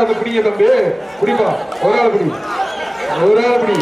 பிடிங்க தம்பி. பிடிப்பா ஒரு ஆள் பிடி. ஒரு ஆள் பிடி.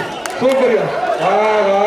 ஆகா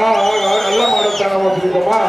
நல்ல மாடல் தானே வச்சிருக்கோமா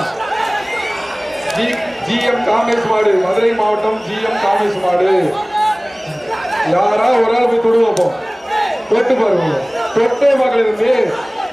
ஜிஎம் காமேஷ் மாடு. மதுரை மாவட்டம் ஜிஎம் காமேஷ் மாடு. யாரா ஒரு ஆள் போய் தொடு வைப்போம் தொட்டு பாருங்க. தொட்டே மகள் இருந்து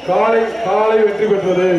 காலை காலை வெற்றி பெற்றது.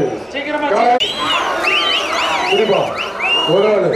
பிடிப்பா ஒரு ஆள்.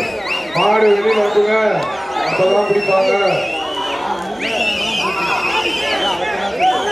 மாடு வெளியில வந்துங்க அப்பதான் பிடிப்பாங்க மாட்டின் உரிமையாளர் கொஞ்சம் எல்லாம் கொண்டு போங்க ஆக, ஆக, சூப்பர்யா. ஆக, மாட்டின் உரிமையாளர் ஆக, மாடு சூப்பர். மாடு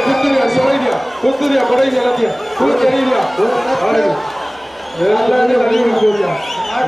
குத்துறியா, குத்துறியா, குடைங்க எல்லாத்தையும். மாடு. எல்லாத்தையும் தள்ளி விட்டு போகுதுயா.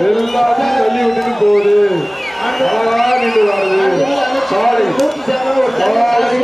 எல்லாத்தையும் தள்ளி விட்டுட்டு போகுது அழகா நின்று வாடுது. காளை. காளை.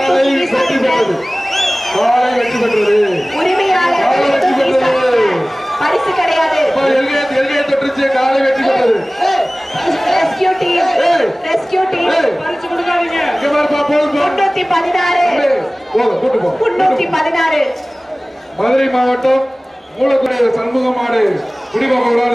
காளை வெற்றி பெற்றது. காளை வெற்றி பெற்றது. உரிமையாளர் காளை வெற்றி பெற்றது. பரிசு கிடையாது அப்பா, எல்கையை தொட்டுருச்சு காளை வெற்றி பெற்றது ரெஸ்கியூ டீம். ரெஸ்கியூ டீம் பறிச்சு கொடுக்காதீங்க இங்க பாருப்பா, போதும். முன்னூத்தி பதினாறு போங்க, கூட்டு போ. முன்னூத்தி பதினாறு மதுரை மாவட்டம் மூலக்குடி சண்முக மாடு குடிபாப்பா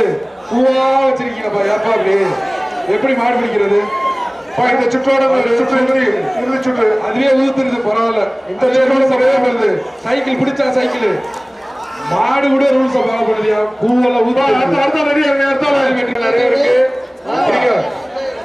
பூவா வச்சிருக்கீங்கப்பா ஏப்பா அப்படி எப்படி மாடு பிடிக்கிறது இந்த சுற்றோட ஒரு சுற்று சுற்று அதுவே உதுத்துருது பரவாயில்ல இந்த சைக்கிள் பிடிச்சா சைக்கிள் மாடு கூட ரூல்ஸ் ஃபாலோ பண்ணுதியா பூவெல்லாம் ஊத்து அடுத்த அடுத்த ரெடி அடுத்த வெற்றி நிறைய இருக்கு.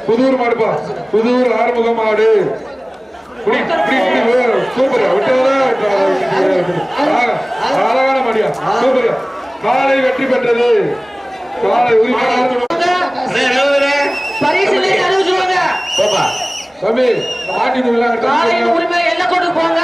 புதூர் மாடுப்பா புதூர் ஆறுமுக மாடு. ஆக, அழகான மாடியா. சூப்பர்யா காலை வெற்றி பெற்றது. காலை உரிமையாளர் தம்பி காலையின் உரிமை எல்லாம் கொண்டு போங்க.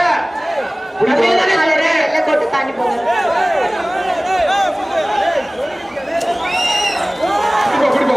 எல்லாம் கொண்டு தாண்டி போங்க பிடிப்பா பிடிப்பா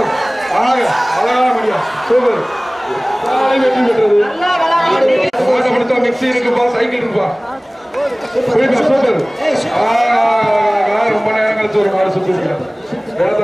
ஆக அழகான மாடியா சூப்பர். காலை வெற்றி பெற்றது. இருக்குப்பா சைக்கிள் இருக்குப்பா சூப்பர். ஆ, ரொம்ப நேரம் கழிச்சு ஒரு மாடு சுற்றி இருக்கிறேன்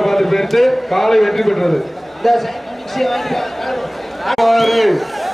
பார்த்து போயிட்டு காலை வெற்றி பெற்றது.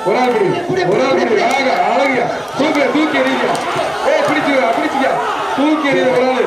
ஒரு ஆள் பிடி. ஒரு ஆள் பிடி. அழகியா. சூப்பர் தூக்கி எறியா ஏய் பிடிச்சுக்கா பிடிச்சுக்கா. தூக்கி எறிய ஒரு ஆளு.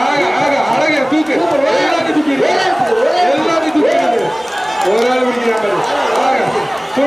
ஆக ஆக அழகியா தூக்கு எல்லாத்தையும் தூக்கி எறியா எல்லாத்தையும் தூக்கி எறியுது. ஒரு ஆள் பிடிக்கிறாங்க ஆக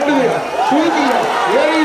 சொட்டுதியா தூக்குறியா ஏறி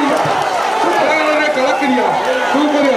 அழகான கலக்குறியா சூப்பர்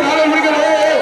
நாளை பிடிக்கிறேன்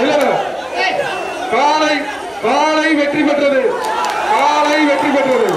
இல்ல காலை காலை வெற்றி பெற்றது காலை வெற்றி பெற்றது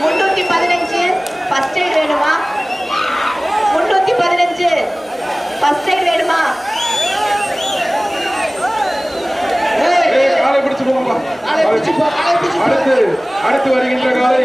முன்னூத்தி பதினஞ்சு ஃபர்ஸ்ட் எய்ட் வேணுமா முன்னூத்தி பதினஞ்சு ஃபர்ஸ்ட் எய்ட் வேணுமா ஏய், காலை பிடிச்சு போங்கப்பா அடுத்து அடுத்து வருகின்ற காலை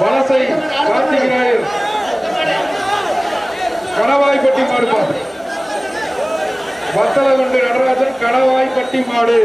வலசை கார்த்திகராயர் கணவாய்ப்பட்டி மாடுப்பா வத்தலகுண்டு நடராஜன் கணவாய்ப்பட்டி மாடு.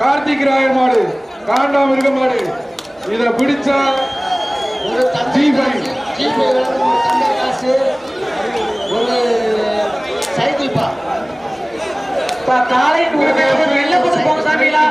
கார்த்திகராயர் மாடு காண்டாமிருக மாடு இத பிடிச்சா ஜீபை இப்ப காலையின் உரிமையாளர்கள் எல்லாம் கொண்டு போங்க சாமிகளா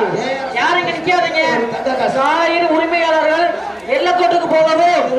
யாரும் இங்க நிக்காதீங்க. காலையின் உரிமையாளர்கள் எல்லக்கோட்டுக்கு போகவும்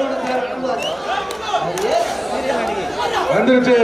வந்துருச்சு.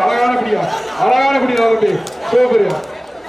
அழகான பிடியா அழகான பிடி தம்பி சூப்பரியா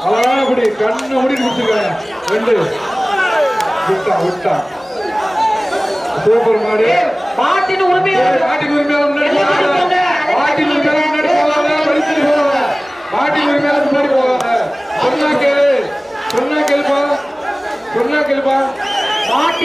அழகான பிடி கண்ணு மூடி குடிச்சிருக்காங்க ரெண்டு. விட்டா விட்டா. சூப்பர் மாடு மாட்டின் ஏய், உரிமையாளர்கள் மாட்டின் உரிமையாளர் முன்னாடி போகாத மாட்டின் உரிமையாளர் முன்னாடி போகாத பரிசு போகாத மாட்டின் உரிமையாளர் முன்னாடி போகாத சொன்னா கேளு சொன்னா கேளுப்பா சொன்னா கேளுப்பா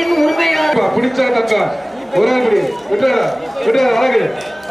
மாட்டின் உரிமையாளர் பிடிச்சா தங்கா ஒரு பிடி. விட்டுறா. விட்டுறா அழகு.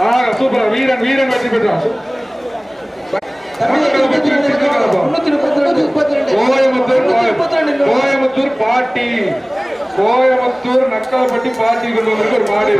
ஆக சூப்பரா. வீரன் வீரன் வெற்றி பெற்றான் கோயம்புத்தூர் கோயம்புத்தூர் பாட்டி. கோயம்புத்தூர் நக்கால்பட்டி பாட்டி கொண்டு வந்திருக்க ஒரு மாடு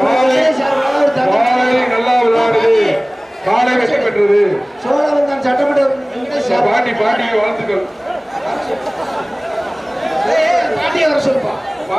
காலை காலை நல்லா விளையாடுது. காலை வெற்றி பெற்றது. பாட்டி பாட்டிக்கு வாழ்த்துக்கள்.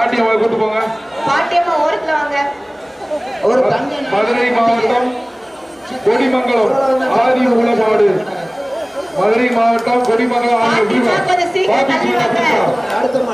பாட்டி அவங்களை கூட்டு போங்க. பாட்டியம்மா ஓரத்துல வாங்க. மதுரை மாவட்டம் கொடிமங்கலம் ஆதி மூலமாடு மதுரை மாவட்டம் கொடிமங்கலம் ஆகிய பாப்பி, கொஞ்சம் சீக்கிரம் தள்ளி வாங்க.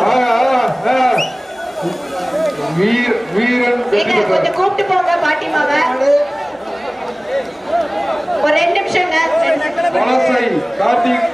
ஆ, ஆ, ஆ. வீர் வீரன் கொஞ்சம் கூப்பிட்டு போங்க பாட்டிமாவை ஒரு ரெண்டு நிமிஷங்க. வலசை கார்த்திக்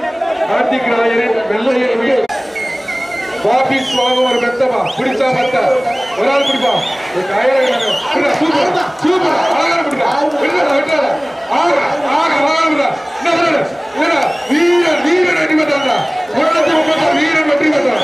கார்த்திக் ராயரின் வெள்ளையர் வீடு வாங்க ஒரு மெத்தமா பிடிச்சா மெத்த. ஒரு ஆள் பிடிப்பா ஒரு கயிறை இறங்கு. விடுடா, சூப்பர் சூப்பர் அழகான பிடிக்கா விட்டுறா விட்டுறா ஆக ஆக அழகான பிடிக்கா என்ன சொல்லுங்க இல்லடா வீரன் வீரன் வெற்றி பெற்றான்டா ஒரு லட்சம் முப்பத்தாறு வீரன் வெற்றி பெற்றான்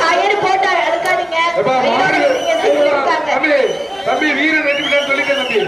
கயிறு போட்டு அழுக்காதீங்க எப்பா மாடு நீங்க சொல்லியிருக்காங்க. தம்பி தம்பி வீரன் வெற்றி பெற்றான்னு சொல்லிட்டேன் தம்பி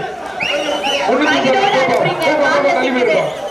முன்னூத்தி கையோட முப்பது போப்பா அனுப்புறீங்க, போப்பா மாடு போப்பா தள்ளி நிக்குது. போயிருப்பா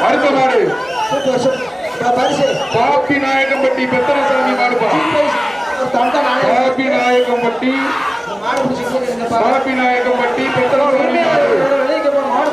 அடுத்த மாடு பாப்பி நாயக்கம்பட்டி பெத்தனசாமி மாடுப்பா பாப்பி நாயக்கம்பட்டி பாப்பி நாயக்கம்பட்டி பெத்தனசாமி மாடு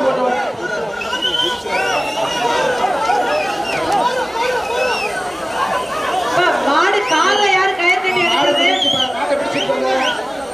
அப்பா, மாடு கால்ல யாரு கயிறு கட்டி எடுக்கிறது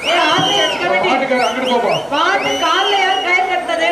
ஏ, ஆர்த்தி அடிச்சு கமிட்டி. மாட்டுக்கார அங்கிட்டு போப்பா மாடு கால்ல யாரு கயிறு கட்டுறது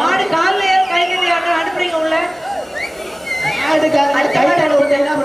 மாடு கால்ல யாரு கை கட்டி அனு- அனுப்புறீங்க உள்ள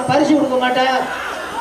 பரிசு கொடுக்க மாட்டேன்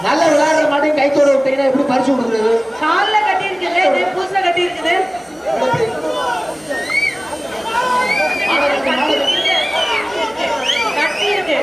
நல்ல விளையாடுற மாட்டையும் கைத்தோட விட்டீங்கன்னா எப்படி பரிசு கொடுக்குறது? கால்ல கட்டி இருக்குது இது பூசல கட்டி இருக்குது கட்டி இருக்கு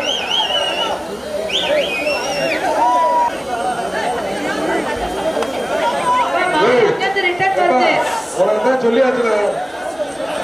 அப்பா, மாடு அங்கிருந்து return வருது. உனக்கு தான் சொல்லியாச்சுல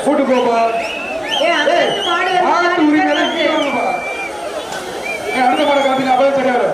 கூட்டு போப்பா ஏ, அங்கிருந்து மாடு வருது, மாட்டு return உரிமை வருது. நிற்கிறாங்கப்பா. ஏய், அடுத்த காப்பீங்க அப்பதான் சரியாரு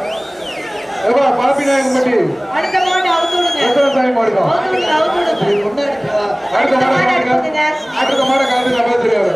ஏப்பா பாப்பி நாயக்கம்பட்டி அடுத்த மாடு அவுத்து விடுங்க பெத்தனசாமி மாடுப்பா அவுத்து விடுங்க அவுத்து விடுங்க முன்னாடி போ. அடுத்த மாடை மாடு காப்பீங்க அனுப்புங்க. அடுத்த மாடை காப்பீங்க அப்பதான் தெரியாது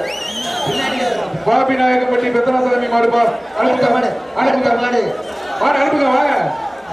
பாபி நாயக்கம்பட்டி பெத்தனசாமி மாடுப்பா அனுப்புங்க மாடு. அனுப்புங்க மாடு. மாடு அனுப்புங்க வாங்க.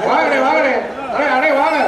வாங்கண்ணே வாங்கண்ணே அண்ணே அண்ணே வாங்க.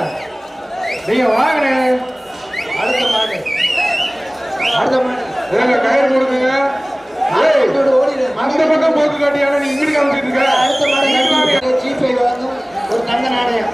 நீங்க வாங்கண்ணே அடுத்த மாடு அடுத்த மாடு கயிறு கொடுக்குங்க. அந்த பக்கம் போக்கு காட்டியான நீ இங்கிட்டு காமிச்சிட்டு இருக்க? அடுத்த மாடு வாங்கும் ஒரு தங்க நாணயம்.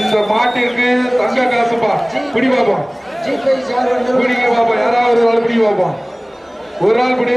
இந்த மாட்டிற்கு தங்க காசுப்பா. பிடி பாப்போம் பிடிங்க பாப்போம் யாராவது ஒரு ஆள் பிடி பாப்போம் ஒரு ஆள் பிடி.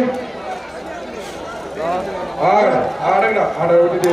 ஆடங்கடா. ஆட விட்டுட்டு.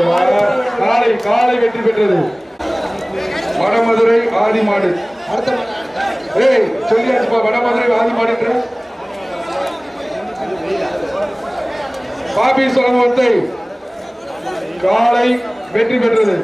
காலை காலை வெற்றி பெற்றது. வடமதுரை ஆதி மாடு அடுத்த மாடு ஏய் சொல்லியாச்சுப்பா. வடமதுரை ஆதி மாடுன்ற பாபி சொலமத்தை காலை வெற்றி பெற்றது.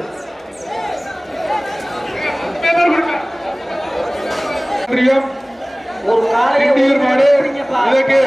ஒரு காலையை திண்டியூர் மாடு. இதற்கு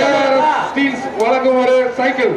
ஏஆர்எஸ். ஸ்டீல்ஸ் வழங்கும் ஒரு சைக்கிள்.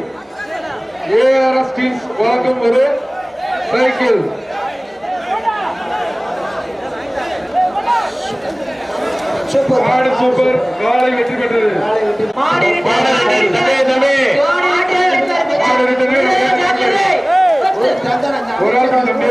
ஏஆர்எஸ் ஸ்டீல்ஸ் வழங்கும் ஒரு சைக்கிள். சூப்பர். மாடு சூப்பர். காலை வெற்றி பெற்றது. தம்பி, ஒரு ஆள் தம்பி.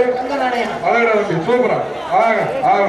அழகடா தம்பி சூப்பரா ஆக ஆக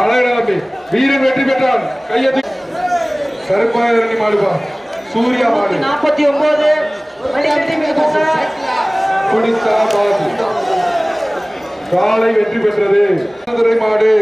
அழகடா தம்பி வீரன் வெற்றி பெற்றான் கையெத்தி கருப்பாயிரணி மாடுப்பா சூர்யா மாடு நாற்பத்தி ஒன்பது வண்டி குடித்தா பாபு காலை வெற்றி பெற்றது. மாடு.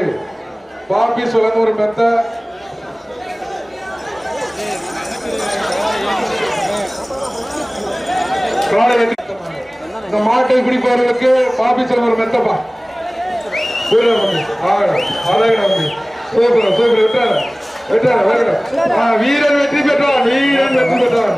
பாப்பி சுலங்க ஒரு மெத்த காலை வெற்றி இந்த மாட்டை பிடிப்பவர்களுக்கு பாப்பி சுலங்க ஒரு மெத்தப்பா. சூப்பர். சூப்பர். சூப்பர் விட்டார வீரன் வெற்றி பெற்றான் வீரன் வெற்றி பெற்றான்.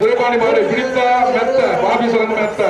திருப்பாணி மாடு பிடித்தா மெத்த பாபி சுலங்க மெத்த.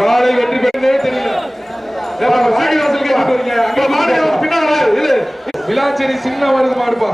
காலை வெற்றி பெற்றதே தெரியல. விளாச்சேரி சின்ன வருது மாடுப்பா.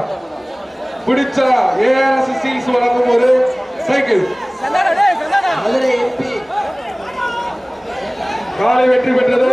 பிடிச்சா ஏஆர்எஸ் சீல்ஸ் வழங்கும் ஒரு சைக்கிள் மதுரை எம்பி காலை வெற்றி பெற்றது.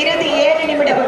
இறுதி ஏழு நிமிடம்.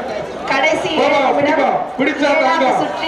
கடைசி நிமிடம். பிடிச்சா தாங்க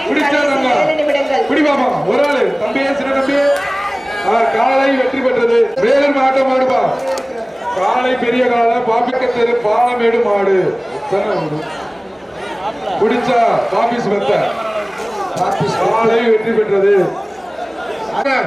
பிடிச்சா தாங்க ஏழு நிமிடங்கள். பிடி பாப்பா ஒரு ஆளு. தம்பியே சின்ன தம்பியே காலை வெற்றி பெற்றது. வேலூர் மாட்டம் மாடுப்பா காலை பெரிய காலை பாப்பிக்க தெரு பாலமேடு மாடு? பிடிச்சா பாபிஸ் மெத்த காலை வெற்றி பெற்றது. அண்ணா.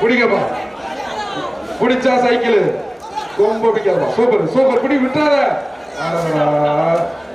பிடிங்கப்பா பிடிச்சா சைக்கிள். ரொம்ப பிடிக்கப்பா சூப்பர் சூப்பர். பிடி விட்டுறாத.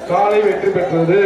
காலை வெற்றி பெற்றது.